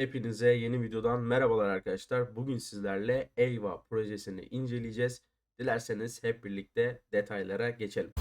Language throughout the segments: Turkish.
Hepinize yeni videodan merhabalar arkadaşlar. Bugün sizlerle Eyva projesini inceleyeceğiz. Dilerseniz hep birlikte detaylara geçelim.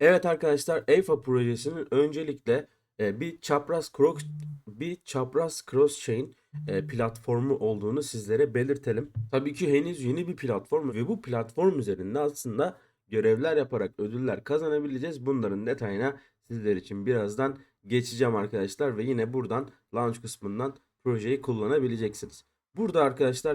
Evet arkadaşlar Eyva projesinin öncelikle e, bir çapraz cross bir çapraz cross chain e, platformu olduğunu sizlere belirtelim. Tabii ki henüz yeni bir platform ve bu platform üzerinde aslında görevler yaparak ödüller kazanabileceğiz. Bunların detayına sizler için birazdan geçeceğim arkadaşlar ve yine buradan launch kısmından projeyi kullanabileceksiniz. Burada arkadaşlar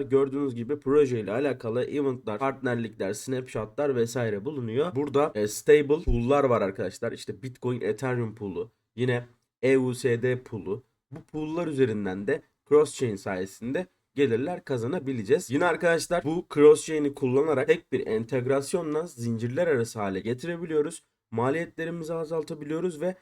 gördüğünüz gibi proje ile alakalı eventlar, partnerlikler, snapshotlar vesaire bulunuyor. Burada e, stable pool'lar var arkadaşlar. İşte Bitcoin, Ethereum pool'u, yine EUSD pool'u. Bu pool'lar üzerinden de cross chain sayesinde gelirler kazanabileceğiz. Yine arkadaşlar bu cross chain'i kullanarak tek bir entegrasyonla zincirler arası hale getirebiliyoruz. Maliyetlerimizi azaltabiliyoruz ve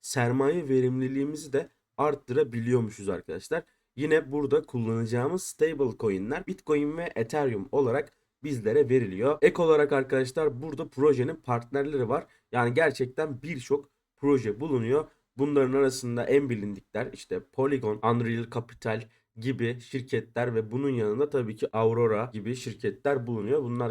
sermaye verimliliğimizi de arttırabiliyormuşuz arkadaşlar. Yine burada kullanacağımız stable coin'ler Bitcoin ve Ethereum olarak bizlere veriliyor. Ek olarak arkadaşlar burada projenin partnerleri var. Yani gerçekten birçok proje bulunuyor. Bunların arasında en bilindikler işte Polygon, Unreal Capital gibi şirketler ve bunun yanında tabii ki Aurora gibi şirketler bulunuyor. Bunlar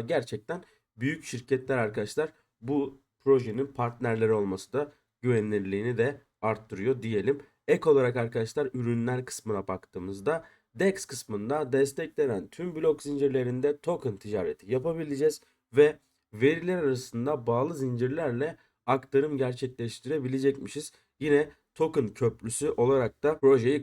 gerçekten büyük şirketler arkadaşlar. Bu projenin partnerleri olması da güvenilirliğini de arttırıyor diyelim. Ek olarak arkadaşlar ürünler kısmına baktığımızda DEX kısmında desteklenen tüm blok zincirlerinde token ticareti yapabileceğiz ve veriler arasında bağlı zincirlerle aktarım gerçekleştirebilecekmişiz. Yine token köprüsü olarak da projeyi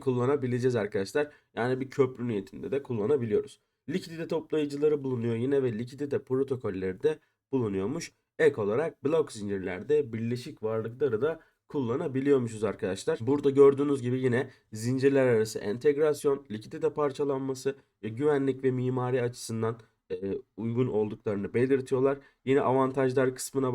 kullanabileceğiz arkadaşlar. Yani bir köprü niyetinde de kullanabiliyoruz. Likidite toplayıcıları bulunuyor yine ve likidite protokolleri de bulunuyormuş. Ek olarak blok zincirlerde birleşik varlıkları da kullanabiliyormuşuz arkadaşlar. Burada gördüğünüz gibi yine zincirler arası entegrasyon, likidite parçalanması ve güvenlik ve mimari açısından e, uygun olduklarını belirtiyorlar. Yine avantajlar kısmına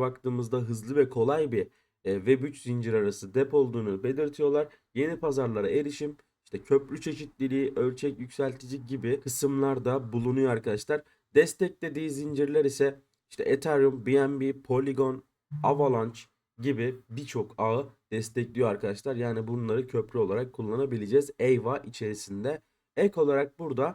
baktığımızda hızlı ve kolay bir e, Web3 zincir arası dep olduğunu belirtiyorlar. Yeni pazarlara erişim, işte köprü çeşitliliği, ölçek yükseltici gibi kısımlarda bulunuyor arkadaşlar. Desteklediği zincirler ise işte Ethereum, BNB, Polygon, Avalanche gibi birçok ağı destekliyor arkadaşlar. Yani bunları köprü olarak kullanabileceğiz. Eyva içerisinde. Ek olarak burada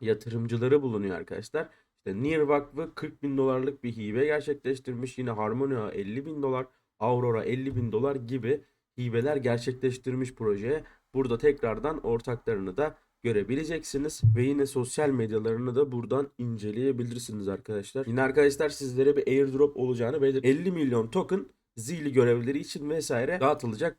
yatırımcıları bulunuyor arkadaşlar. İşte Near Vakfı 40 bin dolarlık bir hibe gerçekleştirmiş. Yine Harmonia 50 bin dolar, Aurora 50 bin dolar gibi hibeler gerçekleştirmiş projeye. Burada tekrardan ortaklarını da görebileceksiniz. Ve yine sosyal medyalarını da buradan inceleyebilirsiniz arkadaşlar. Yine arkadaşlar sizlere bir airdrop olacağını belir. 50 milyon token zili görevleri için vesaire dağıtılacak.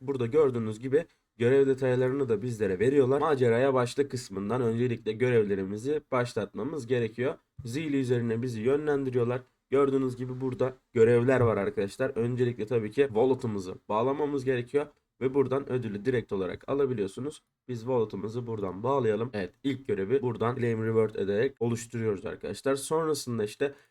Burada gördüğünüz gibi görev detaylarını da bizlere veriyorlar. Maceraya başla kısmından öncelikle görevlerimizi başlatmamız gerekiyor. Zili üzerine bizi yönlendiriyorlar. Gördüğünüz gibi burada görevler var arkadaşlar. Öncelikle tabii ki wallet'ımızı bağlamamız gerekiyor. Ve buradan ödülü direkt olarak alabiliyorsunuz. Biz wallet'ımızı buradan bağlayalım. Evet ilk görevi buradan claim reward ederek oluşturuyoruz arkadaşlar. Sonrasında işte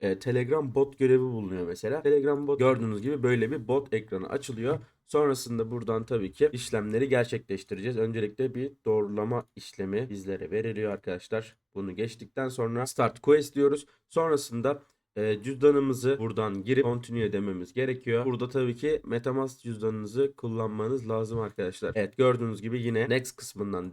e, Telegram bot görevi bulunuyor mesela. Telegram bot gördüğünüz gibi böyle bir bot ekranı açılıyor. Sonrasında buradan tabii ki işlemleri gerçekleştireceğiz. Öncelikle bir doğrulama işlemi bizlere veriliyor arkadaşlar. Bunu geçtikten sonra start quest diyoruz. Sonrasında e, cüzdanımızı buradan girip continue dememiz gerekiyor. Burada tabii ki Metamask cüzdanınızı kullanmanız lazım arkadaşlar. Evet gördüğünüz gibi yine next kısmından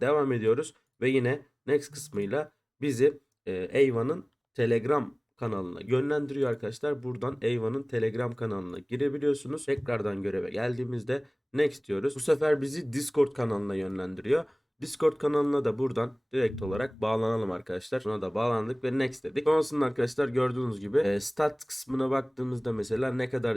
devam ediyoruz. Ve yine next kısmıyla bizi e, Eyva'nın Telegram kanalına yönlendiriyor arkadaşlar. Buradan Eyva'nın Telegram kanalına girebiliyorsunuz. Tekrardan göreve geldiğimizde next diyoruz. Bu sefer bizi Discord kanalına yönlendiriyor. Discord kanalına da buradan direkt olarak bağlanalım arkadaşlar. Buna da bağlandık ve next dedik. Sonrasında arkadaşlar gördüğünüz gibi e, stat kısmına baktığımızda mesela ne kadar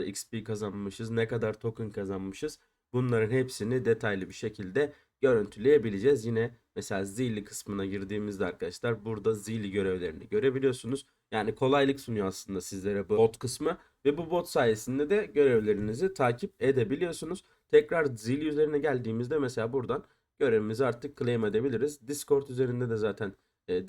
XP kazanmışız, ne kadar token kazanmışız. Bunların hepsini detaylı bir şekilde görüntüleyebileceğiz. Yine mesela zili kısmına girdiğimizde arkadaşlar burada zili görevlerini görebiliyorsunuz. Yani kolaylık sunuyor aslında sizlere bu bot kısmı ve bu bot sayesinde de görevlerinizi takip edebiliyorsunuz. Tekrar zili üzerine geldiğimizde mesela buradan görevimizi artık claim edebiliriz. Discord üzerinde de zaten e,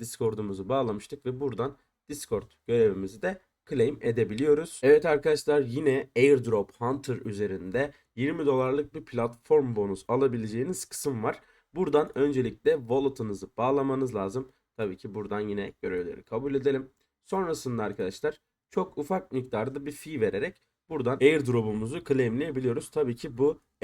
Discord'umuzu bağlamıştık ve buradan Discord görevimizi de claim edebiliyoruz. Evet arkadaşlar yine Airdrop Hunter üzerinde 20 dolarlık bir platform bonus alabileceğiniz kısım var. Buradan öncelikle wallet'ınızı bağlamanız lazım. Tabii ki buradan yine görevleri kabul edelim. Sonrasında arkadaşlar çok ufak miktarda bir fee vererek buradan airdrop'umuzu claimleyebiliyoruz. Tabii ki bu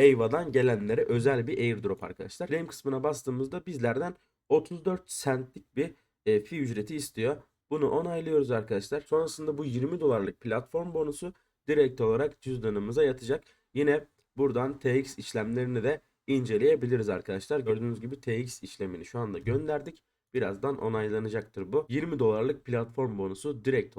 Eyva'dan gelenlere özel bir airdrop arkadaşlar. Claim kısmına bastığımızda bizlerden 34 centlik bir e, fee ücreti istiyor. Bunu onaylıyoruz arkadaşlar. Sonrasında bu 20 dolarlık platform bonusu direkt olarak cüzdanımıza yatacak. Yine buradan TX işlemlerini de inceleyebiliriz arkadaşlar. Gördüğünüz gibi TX işlemini şu anda gönderdik. Birazdan onaylanacaktır bu. 20 dolarlık platform bonusu direkt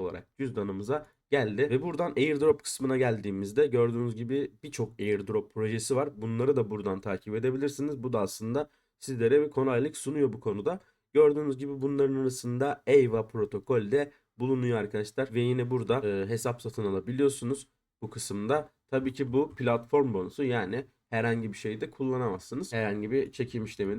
olarak cüzdanımıza geldi. Ve buradan airdrop kısmına geldiğimizde gördüğünüz gibi birçok airdrop projesi var. Bunları da buradan takip edebilirsiniz. Bu da aslında sizlere bir kolaylık sunuyor bu konuda. Gördüğünüz gibi bunların arasında EIVA protokol de bulunuyor arkadaşlar. Ve yine burada e, hesap satın alabiliyorsunuz bu kısımda. Tabii ki bu platform bonusu yani herhangi bir şeyde kullanamazsınız. Herhangi bir çekim işlemi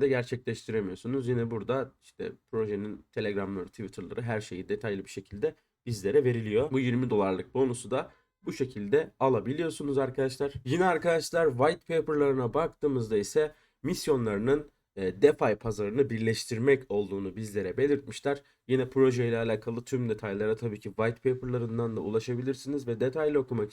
de gerçekleştiremiyorsunuz. Yine burada işte projenin Telegram'ları, Twitter'ları her şeyi detaylı bir şekilde bizlere veriliyor. Bu 20 dolarlık bonusu da bu şekilde alabiliyorsunuz arkadaşlar. Yine arkadaşlar white paper'larına baktığımızda ise misyonlarının e, DeFi pazarını birleştirmek olduğunu bizlere belirtmişler. Yine proje ile alakalı tüm detaylara tabii ki white paper'larından da ulaşabilirsiniz ve detaylı okumak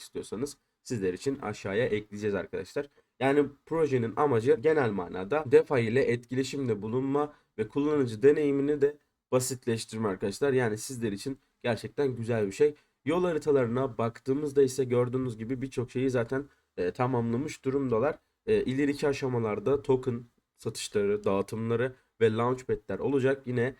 istiyorsanız sizler için aşağıya ekleyeceğiz arkadaşlar. Yani projenin amacı genel manada DeFi ile etkileşimde bulunma ve kullanıcı deneyimini de basitleştirme arkadaşlar. Yani sizler için gerçekten güzel bir şey. Yol haritalarına baktığımızda ise gördüğünüz gibi birçok şeyi zaten e, tamamlamış durumdalar. E, ileriki aşamalarda token satışları, dağıtımları ve launchpad'ler olacak. Yine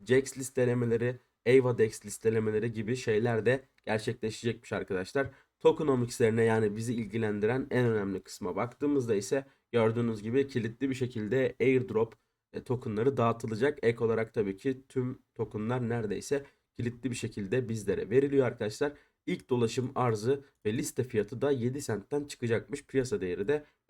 JAX listelemeleri, AvaDex listelemeleri gibi şeyler de gerçekleşecekmiş arkadaşlar. Tokenomics'lerine yani bizi ilgilendiren en önemli kısma baktığımızda ise gördüğünüz gibi kilitli bir şekilde airdrop e, tokenları dağıtılacak. Ek olarak tabii ki tüm tokenlar neredeyse kilitli bir şekilde bizlere veriliyor arkadaşlar. İlk dolaşım arzı ve liste fiyatı da 7 centten çıkacakmış. Piyasa değeri de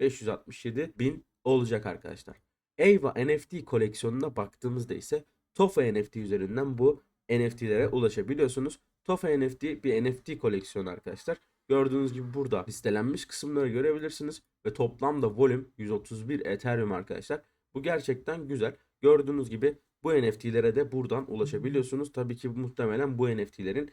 567 bin olacak arkadaşlar. Eyva NFT koleksiyonuna baktığımızda ise Tofa NFT üzerinden bu NFT'lere ulaşabiliyorsunuz. Tofa NFT bir NFT koleksiyonu arkadaşlar. Gördüğünüz gibi burada listelenmiş kısımları görebilirsiniz ve toplamda volüm 131 Ethereum arkadaşlar. Bu gerçekten güzel. Gördüğünüz gibi bu NFT'lere de buradan ulaşabiliyorsunuz. Tabii ki muhtemelen bu NFT'lerin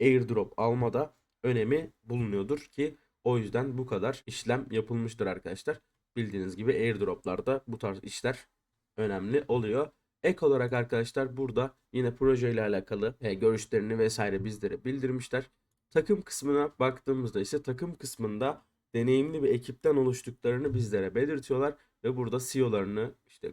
airdrop almada önemi bulunuyordur ki o yüzden bu kadar işlem yapılmıştır arkadaşlar. Bildiğiniz gibi airdroplarda bu tarz işler önemli oluyor. Ek olarak arkadaşlar burada yine proje ile alakalı e, görüşlerini vesaire bizlere bildirmişler. Takım kısmına baktığımızda ise takım kısmında deneyimli bir ekipten oluştuklarını bizlere belirtiyorlar ve burada CEO'larını, işte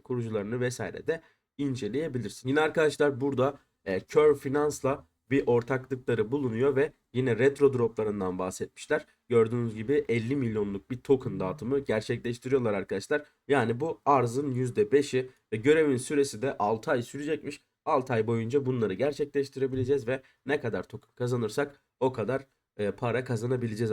kurucularını vesaire de inceleyebilirsin. Yine arkadaşlar burada e, Curve Finance'la bir ortaklıkları bulunuyor ve yine retro droplarından bahsetmişler. Gördüğünüz gibi 50 milyonluk bir token dağıtımı gerçekleştiriyorlar arkadaşlar. Yani bu arzın %5'i ve görevin süresi de 6 ay sürecekmiş. 6 ay boyunca bunları gerçekleştirebileceğiz ve ne kadar token kazanırsak o kadar e, para kazanabileceğiz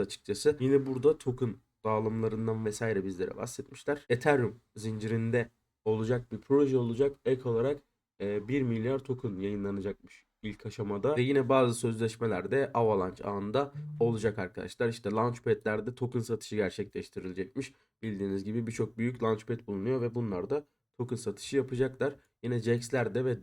açıkçası. Yine burada token dağılımlarından vesaire bizlere bahsetmişler. Ethereum zincirinde olacak bir proje olacak. Ek olarak e, 1 milyar token yayınlanacakmış ilk aşamada ve yine bazı sözleşmelerde Avalanche ağında olacak arkadaşlar. İşte Launchpad'lerde token satışı gerçekleştirilecekmiş. Bildiğiniz gibi birçok büyük Launchpad bulunuyor ve bunlar da token satışı yapacaklar. Yine JAX'lerde ve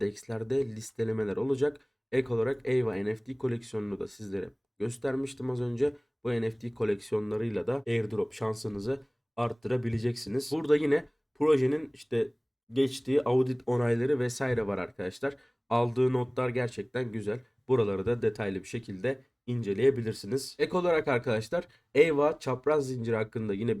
DEX'lerde listelemeler olacak. Ek olarak EVA NFT koleksiyonunu da sizlere göstermiştim az önce. Bu NFT koleksiyonlarıyla da airdrop şansınızı arttırabileceksiniz. Burada yine projenin işte geçtiği audit onayları vesaire var arkadaşlar. Aldığı notlar gerçekten güzel. Buraları da detaylı bir şekilde inceleyebilirsiniz. Ek olarak arkadaşlar EVA çapraz zincir hakkında yine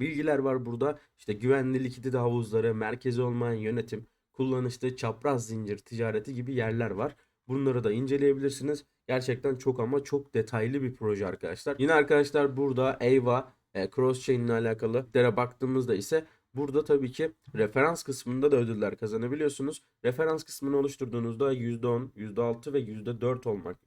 bilgiler var burada. İşte güvenli likidite havuzları, merkezi olmayan yönetim, kullanışlı çapraz zincir ticareti gibi yerler var. Bunları da inceleyebilirsiniz. Gerçekten çok ama çok detaylı bir proje arkadaşlar. Yine arkadaşlar burada EVA e, cross chain ile alakalı dere baktığımızda ise Burada tabii ki referans kısmında da ödüller kazanabiliyorsunuz. Referans kısmını oluşturduğunuzda %10, %6 ve %4 olmak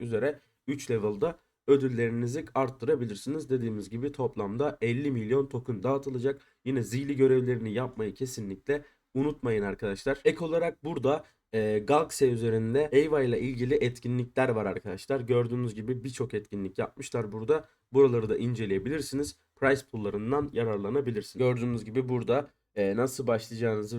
üzere 3 level'da ödüllerinizi arttırabilirsiniz. Dediğimiz gibi toplamda 50 milyon token dağıtılacak. Yine zili görevlerini yapmayı kesinlikle unutmayın arkadaşlar. Ek olarak burada e, Galaxy üzerinde EVA ile ilgili etkinlikler var arkadaşlar. Gördüğünüz gibi birçok etkinlik yapmışlar burada. Buraları da inceleyebilirsiniz. Price pool'larından yararlanabilirsiniz. Gördüğünüz gibi burada e, nasıl başlayacağınızı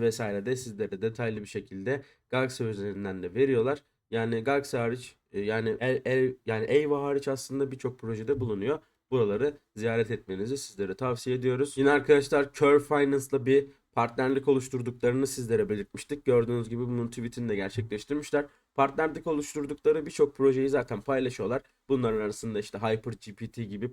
vesaire de sizlere detaylı bir şekilde Galaxy üzerinden de veriyorlar. Yani Galaxy hariç e, yani el, el, yani Eyva hariç aslında birçok projede bulunuyor. buraları ziyaret etmenizi sizlere tavsiye ediyoruz. Yine arkadaşlar Curve Finance'la bir partnerlik oluşturduklarını sizlere belirtmiştik. Gördüğünüz gibi bunun tweetini de gerçekleştirmişler. Partnerlik oluşturdukları birçok projeyi zaten paylaşıyorlar. Bunların arasında işte HyperGPT gibi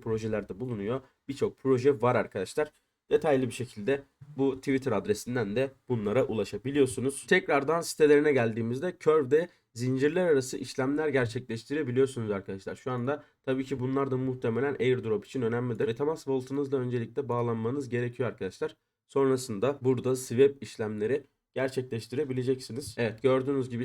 projeler de bulunuyor. Birçok proje var arkadaşlar. Detaylı bir şekilde bu Twitter adresinden de bunlara ulaşabiliyorsunuz. Tekrardan sitelerine geldiğimizde Curve'de zincirler arası işlemler gerçekleştirebiliyorsunuz arkadaşlar. Şu anda tabii ki bunlar da muhtemelen airdrop için önemlidir. Metamask Vault'unuzla öncelikle bağlanmanız gerekiyor arkadaşlar. Sonrasında burada swap işlemleri gerçekleştirebileceksiniz. Evet gördüğünüz gibi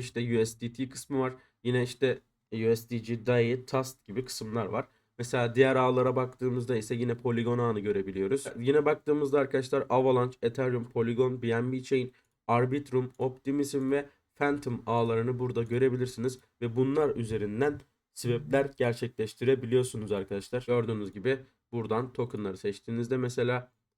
işte USDT kısmı var. Yine işte USDC, DAI, TAST gibi kısımlar var. Mesela diğer ağlara baktığımızda ise yine Polygon ağını görebiliyoruz. Yine baktığımızda arkadaşlar Avalanche, Ethereum, Polygon, BNB Chain, Arbitrum, Optimism ve Phantom ağlarını burada görebilirsiniz. Ve bunlar üzerinden swapler gerçekleştirebiliyorsunuz arkadaşlar. Gördüğünüz gibi buradan tokenları seçtiğinizde mesela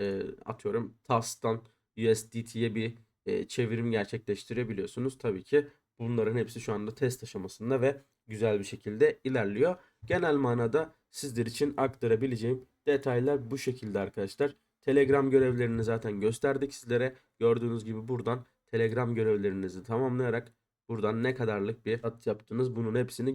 e, atıyorum TAS'tan USDT'ye bir e, çevirim gerçekleştirebiliyorsunuz. Tabii ki bunların hepsi şu anda test aşamasında ve güzel bir şekilde ilerliyor. Genel manada sizler için aktarabileceğim detaylar bu şekilde arkadaşlar. Telegram görevlerini zaten gösterdik sizlere. Gördüğünüz gibi buradan Telegram görevlerinizi tamamlayarak buradan ne kadarlık bir at yaptınız bunun hepsini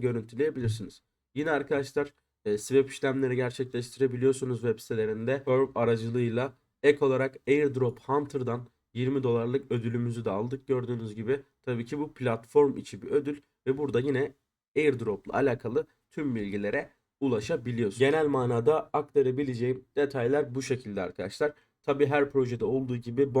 görüntüleyebilirsiniz. Yine arkadaşlar e, swap işlemleri gerçekleştirebiliyorsunuz web sitelerinde. Curve aracılığıyla ek olarak Airdrop Hunter'dan 20 dolarlık ödülümüzü de aldık gördüğünüz gibi. Tabii ki bu platform içi bir ödül ve burada yine airdrop'la alakalı tüm bilgilere ulaşabiliyorsunuz. Genel manada aktarabileceğim detaylar bu şekilde arkadaşlar. Tabii her projede olduğu gibi bu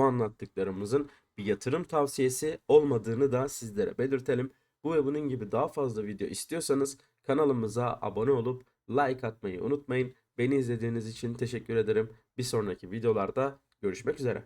anlattıklarımızın bir yatırım tavsiyesi olmadığını da sizlere belirtelim. Bu ve bunun gibi daha fazla video istiyorsanız kanalımıza abone olup like atmayı unutmayın. Beni izlediğiniz için teşekkür ederim. Bir sonraki videolarda görüşmek üzere.